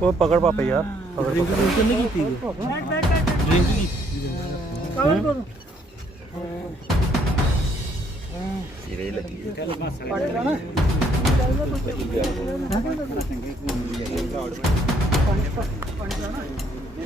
वो पकड़ पापे यार पकड़ ड्रिंक नहीं की ड्रिंक की सिरे लगी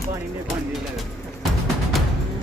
पानी ने पानी ले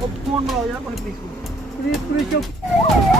फ़ोन बनाओ यार पुलिस पुलिस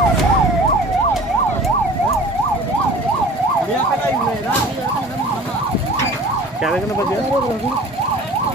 ਕਿਹਦੇ ਕਨ ਵੱਜਿਆ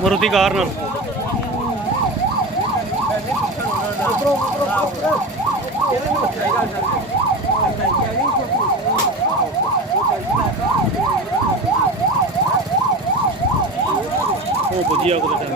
ਮਰੂਤੀ ਕਾਰ ਨਾਲ। ਉਹ ਵਧੀਆ ਕੋਲ ਟਾਈਮ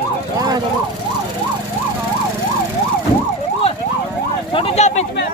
ਛੋਟੂ ਜਾ ਵਿੱਚ ਮੈਂ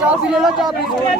ਚਾਹ ਪੀ ਲੈ ਲਾ ਚਾਹ ਪੀ ਪੱਟੀ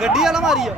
ਗੱਡੀ ਵਾਲਾ ਮਾਰੀ ਆ।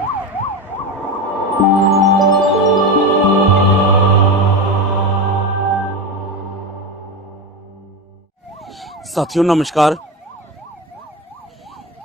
ਸਾਥੀਓ, ਨਮਸਕਾਰ।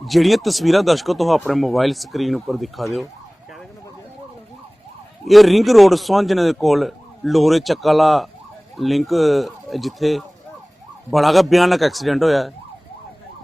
ਜਿਹੜੀਆਂ ਤਸਵੀਰਾਂ ਦਰਸ਼ਕੋ, ਤੁਸੀਂ ਆਪਣੇ ਮੋਬਾਈਲ ਸਕਰੀਨ ਉੱਪਰ ਦਿਖਾ ਦਿਓ। ਇਹ ਰਿੰਗ ਰੋਡ ਸੋਹੰਜਣੇ ਦੇ ਕੋਲ ਲੋਰੇ ਚੱਕਾਲਾ ਲਿੰਕ ਜਿੱਥੇ ਬੜਾ ਗਾ ਭਿਆਨਕ ਐਕਸੀਡੈਂਟ ਹੋਇਆ।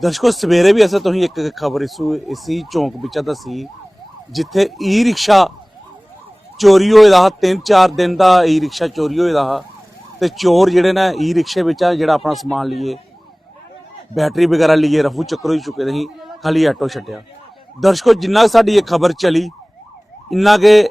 ਦਰਸ਼ਕੋ, ਸਵੇਰੇ ਵੀ ਐਸਾ ਤੁਸੀਂ ਇੱਕ ਖਬਰ ਇਸੂ ਇਸੀ ਚੌਂਕ ਵਿੱਚ ਦੱਸੀ ਜਿੱਥੇ ਈ ਰਿਕਸ਼ਾ ਚੋਰੀ ਹੋਏ ਦਾ ਤਿੰਨ ਚਾਰ ਦਿਨ ਦਾ ਈ ਰਿਕਸ਼ਾ ਚੋਰੀ ਹੋਏ ਦਾ ਤੇ ਚੋਰ ਜਿਹੜੇ ਨੇ ਈ ਰਿਕਸ਼ੇ ਵਿੱਚ ਆ, ਜਿਹੜਾ ਆਪਣਾ ਸਮਾਨ ਲਈਏ ਬੈਟਰੀ ਵਗੈਰਾ ਲਈਏ ਰਫੂ ਚੱਕਰ ਹੀ ਚੁੱਕੇ ਨਹੀਂ ਖਾਲੀ ਆਟੋ ਛੱਡਿਆ। ਦਰਸ਼ਕੋ, ਜਿੰਨਾ ਸਾਡੀ ਇਹ ਖਬਰ ਚਲੀ, ਇੰਨਾ ਕਿ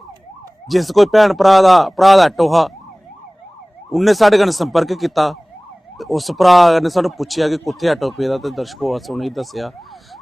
ਜਿਸ ਕੋਈ ਭੈਣ ਭਰਾ ਦਾ ਭਰਾ ਦਾ ਆਟੋ ਹਾ, ਉਹਨੇ ਸਾਡੇ ਨਾਲ ਸੰਪਰਕ ਕੀਤਾ। ਤੇ ਉਸ ਭਰਾ ਨੇ ਸਾਨੂੰ ਪੁੱਛਿਆ ਕਿ ਕਿੱਥੇ ਆਟੋ ਪੇਦਾ ਤੇ ਦਰਸ਼ਕੋ ਅਸ ਉਹਨੇ ਦੱਸਿਆ।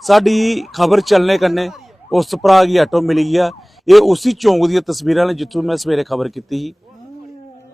ਸਾਡੀ ਖਬਰ ਚੱਲਣੇ ਕੰਨੇ ਉਸ ਭਰਾ ਦੀ ਆਟੋ ਮਿਲ ਗਿਆ ਇਹ ਉਸੇ ਚੌਂਕ ਦੀਆਂ ਤਸਵੀਰਾਂ ਨੇ ਜਿੱਥੋਂ ਮੈਂ ਸਵੇਰੇ ਖਬਰ ਕੀਤੀ ਸੀ।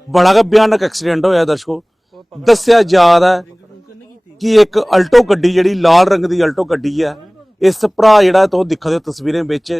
ਬੜਾ ਗਾ ਭਿਆਨਕ ਐਕਸੀਡੈਂਟ ਹੋਇਆ ਦਰਸ਼ਕੋ। ਦੱਸਿਆ ਜਾ ਹੈ ਕਿ ਇੱਕ ਅਲਟੋ ਗੱਡੀ ਜਿਹੜੀ ਲਾਲ ਰੰਗ ਦੀ ਅਲਟੋ ਗੱਡੀ ਹੈ ਇਸ ਭਰਾ ਜਿਹੜਾ ਤੁਸੀਂ ਦਿਖਦੇ ਤਸਵੀਰਾਂ ਵਿੱਚ।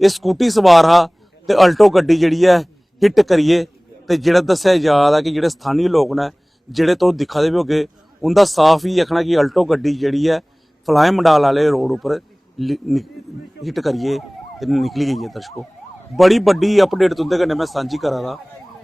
ਇਹ ਸਕੂਟੀ ਸਵਾਰ ਆ ਤੇ ਅਲਟੋ ਗੱਡੀ ਜਿਹੜੀ ਹੈ ਹਿੱਟ ਕਰੀਏ ਤੇ ਜਿਹੜਾ ਦੱਸਿਆ ਜਾ ਕਿ ਜਿਹੜੇ ਸਥਾਨੀ ਲੋਕ ਨੇ ਜਿਹੜੇ ਤੋਂ ਦਿਖਾਦੇ ਵੀ ਹੋਗੇ ਉਹਦਾ ਸਾਫ਼ ਹੀ ਆਖਣਾ ਕਿ ਅਲਟੋ ਗੱਡੀ ਜਿਹੜੀ ਹੈ ਫਲਾਏ ਮੰਡਾਲ ਵਾਲੇ ਰੋਡ ਉੱਪਰ ਹਿੱਟ ਕਰੀਏ ਤੇ ਨਿਕਲੀ ਗਈ ਹੈ ਦਰਸ਼ਕੋ। ਬੜੀ ਵੱਡੀ ਅਪਡੇਟ ਤੁਹਾਡੇ ਕੰਨੇ ਮੈਂ ਸਾਂਝੀ ਕਰਾਂ ਦਾ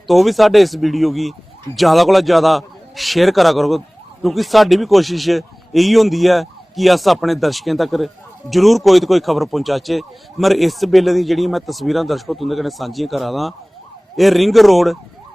ਤੋ ਵੀ ਸਾਡੇ ਇਸ ਵੀਡੀਓ ਕੀ ਜ਼ਿਆਦਾ ਕੋਲਾ ਜ਼ਿਆਦਾ ਸ਼ੇਅਰ ਕਰਾ ਕਰੋ, ਕਿਉਂਕਿ ਸਾਡੀ ਵੀ ਕੋਸ਼ਿਸ਼ ਇਹੀ ਹੁੰਦੀ ਹੈ ਕਿ ਅਸ ਆਪਣੇ ਦਰਸ਼ਕਾਂ ਤੱਕ ਜ਼ਰੂਰ ਕੋਈ ਤੇ ਕੋਈ ਖਬਰ ਪਹੁੰਚਾਚੇ। ਮਰ ਇਸ ਵੇਲੇ ਦੀ ਜਿਹੜੀ ਮੈਂ ਤਸਵੀਰਾਂ ਦਰਸ਼ਕੋ ਤੁੰਦੇ ਕੰਨੇ ਸਾਂਝੀਆਂ ਕਰਾ ਦਾਂ ਇਹ ਰਿੰਗ ਰੋਡ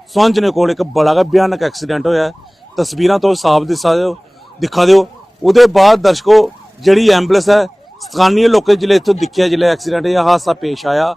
ਸਵੰਜਨੇ ਕੋਲ ਇੱਕ ਬੜਾ ਭਿਆਨਕ ਐਕਸੀਡੈਂਟ ਹੋਇਆ ਤਸਵੀਰਾਂ ਤੋਂ ਸਾਫ਼ ਦਿਖਾ ਦਿਓ ਦਿਖਾ ਦਿਓ। ਉਹਦੇ ਬਾਅਦ ਦਰਸ਼ਕੋ, ਜਿਹੜੀ ਐਂਬੂਲੈਂਸ ਹੈ ਸਥਾਨੀ ਲੋਕਾਂ ਜਿਹੜੇ ਇੱਥੋਂ ਦਿਖਿਆ ਜਿਹੜੇ ਐਕਸੀਡੈਂਟ ਇਹ ਹਾਦਸਾ ਪੇਸ਼ ਆਇਆ।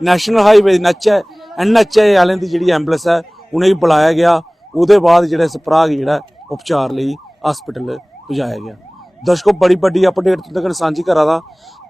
ਨੈਸ਼ਨਲ ਹਾਈਵੇ ਨੱਚ ਹੈ ਐਨਐਚਏ ਵਾਲਿਆਂ ਦੀ ਜਿਹੜੀ ਐਂਬੂਲੈਂਸ ਹੈ, ਉਹਨੇ ਹੀ ਬੁਲਾਇਆ ਗਿਆ। ਉਹਦੇ ਬਾਅਦ ਜਿਹੜਾ ਸਪਰਾਗ ਜਿਹੜਾ ਉਪਚਾਰ ਲਈ ਹਸਪੀਟਲ ਪਹੁੰਚਾਇਆ ਗਿਆ। ਦਰਸ਼ਕੋ, ਬੜੀ ਵੱਡੀ ਅਪਡੇਟ ਤੁਹਾਡੇ ਨਾਲ ਸਾਂਝੀ ਕਰਾ ਦਾ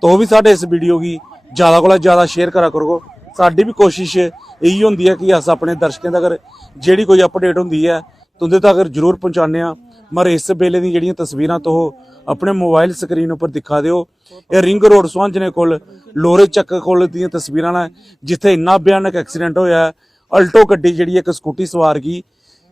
ਤੋ ਵੀ ਸਾਡੇ ਇਸ ਵੀਡੀਓ ਕੀ ਜ਼ਿਆਦਾ ਕੋਲ ਜ਼ਿਆਦਾ ਸ਼ੇਅਰ ਕਰਾ ਕਰੋ। ਸਾਡੀ ਵੀ ਕੋਸ਼ਿਸ਼ ਇਹੀ ਹੁੰਦੀ ਹੈ ਕਿ ਅਸ ਆਪਣੇ ਦਰਸ਼ਕਾਂ ਤੱਕ ਜਿਹੜੀ ਕੋਈ ਅਪਡੇਟ ਹੁੰਦੀ ਹੈ ਤੁੰਦੇ ਤੱਕ ਜ਼ਰੂਰ ਪਹੁੰਚਾਉਂਦੇ ਆ ਮਰ ਇਸ ਵੇਲੇ ਦੀ ਜਿਹੜੀਆਂ ਤਸਵੀਰਾਂ ਤੋਂ ਆਪਣੇ ਮੋਬਾਈਲ ਸਕਰੀਨ ਉੱਪਰ ਦਿਖਾ ਦਿਓ। ਇਹ ਰਿੰਗ ਰੋਡ ਸੁਹੰਜਨੇ ਕੋਲ, ਲੋਰੇ ਚੱਕ ਕੋਲ ਦੀਆਂ ਤਸਵੀਰਾਂ ਨੇ, ਜਿੱਥੇ ਇੰਨਾ ਭਿਆਨਕ ਐਕਸੀਡੈਂਟ ਹੋਇਆ ਅਲਟੋ ਗੱਡੀ ਜਿਹੜੀ ਇੱਕ ਸਕੂਟੀ ਸਵਾਰ ਕੀ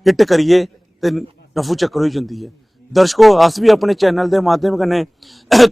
ਹਿੱਟ ਕਰੀਏ ਤੇ ਨਫੂ ਚੱਕਰ ਹੋਈ ਜਾਂਦੀ ਹੈ। ਦਰਸ਼ਕੋ, ਅਸ ਵੀ ਆਪਣੇ ਚੈਨਲ ਦੇ ਮਾਧਿਅਮ ਕਨੇ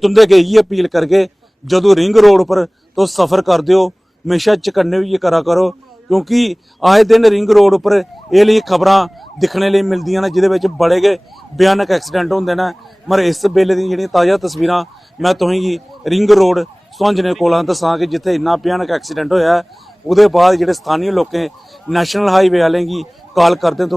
ਤੁੰਦੇ ਕੇ ਇਹ ਅਪੀਲ ਕਰਕੇ ਜਦੋਂ ਰਿੰਗ ਰੋਡ ਉੱਪਰ ਤੋਂ ਸਫ਼ਰ ਕਰਦੇ ਹੋ ਹਮੇਸ਼ਾ ਚਕੰਨੇ ਵੀ ਕਰਾ ਕਰੋ, ਕਿਉਂਕਿ ਆਏ ਦਿਨ ਰਿੰਗ ਰੋਡ ਉੱਪਰ ਇਹ ਲਈ ਖਬਰਾਂ ਦਿਖਣੇ ਲਈ ਮਿਲਦੀਆਂ ਨੇ, ਜਿਹਦੇ ਵਿੱਚ ਬੜੇ ਗੇ ਭਿਆਨਕ ਐਕਸੀਡੈਂਟ ਹੁੰਦੇ ਨੇ। ਮਰ ਇਸ ਵੇਲੇ ਦੀਆਂ ਜਿਹੜੀਆਂ ਤਾਜ਼ਾ ਤਸਵੀਰਾਂ, ਮੈਂ ਤੁਹੀਂ ਰਿੰਗ ਰੋਡ ਸੁਹੰਜਨੇ ਕੋਲਾਂ ਦੱਸਾਂ ਕਿ ਜਿੱਥੇ ਇੰਨਾ ਭਿਆਨਕ ਐਕਸੀਡੈਂਟ ਹੋਇਆ, ਉਹਦੇ ਬਾਅਦ ਜਿਹੜੇ ਸਥਾਨੀ ਲੋਕੇ ਨੈਸ਼ਨਲ ਹਾਈਵੇ ਵਾਲੇ ਕੀ ਕਾਲ ਕਰਦੇ ਤਾਂ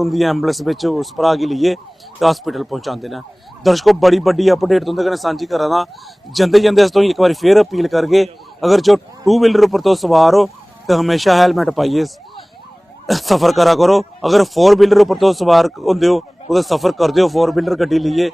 ਹੁੰਦੀ ਐਂਬੂਲੈਂਸ ਵਿੱਚ ਉਸ ਭਰਾ ਕੀ ਲਈਏ ਤੇ ਹਸਪੀਟਲ ਪਹੁੰਚਾਉਂਦੇ ਨੇ। ਦਰਸ਼ਕੋ, ਬੜੀ ਵੱਡੀ ਅਪਡੇਟ ਤੁੰਦੇ ਕਨੇ ਸਾਂਝੀ ਕਰਾਂ ਦਾ ਜਾਂਦੇ ਜਾਂਦੇ ਇਸ ਤੋਂ ਇੱਕ ਵਾਰੀ ਫੇਰ ਅਪੀਲ ਕਰਗੇ ਅਗਰ ਜੋ ਟੂ ਵੀਲਰ ਉੱਪਰ ਤੋਂ ਸਵਾਰ ਹੋ, ਤਾਂ ਹਮੇਸ਼ਾ ਹੈਲਮਟ ਪਾਈਏ। ਸਫਰ ਕਰਾ ਕਰੋ। ਅਗਰ 4 ਵੀਲਰ ਉੱਪਰ ਤੋਂ ਸਵਾਰ ਹੁੰਦੇ ਹੋ, ਉਹਦਾ ਸਫਰ ਕਰਦੇ ਹੋ 4 ਵੀਲਰ ਗੱਡੀ ਲਈਏ,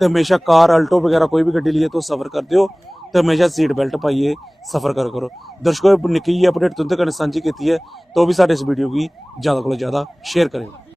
ਤੇ ਹਮੇਸ਼ਾ ਕਾਰ ਆਲਟੋ ਵਗੈਰਾ ਕੋਈ ਵੀ ਗੱਡੀ ਲਈਏ, ਤਾਂ ਸਫਰ ਕਰਦੇ ਹੋ, ਤੇ ਹਮੇਸ਼ਾ ਸੀਟ ਬੈਲਟ ਪਾਈਏ, ਸਫਰ ਕਰ ਕਰੋ। ਦਰਸ਼ਕੋ ਨਿੱਕੀ ਜਿਹੀ ਅਪਡੇਟ ਤੁੰਦੇ ਕਨੇ ਸਾਂਝੀ ਕੀਤੀ ਹੈ, ਤਾਂ ਉਹ ਵੀ ਸਾਡੇ ਇਸ ਵੀਡੀਓ ਕੀ ਜ਼ਿਆਦਾ ਕੋਲੋਂ ਜ਼ਿਆਦਾ ਸ਼ੇਅਰ ਕਰਿਓ।